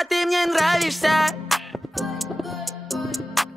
А ты мне нравишься.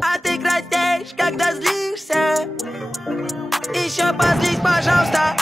А ты краснеешь, когда злишься. Еще позлись, пожалуйста.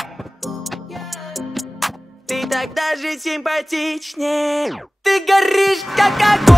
Ты так даже симпатичнее. Ты горишь, как огонь,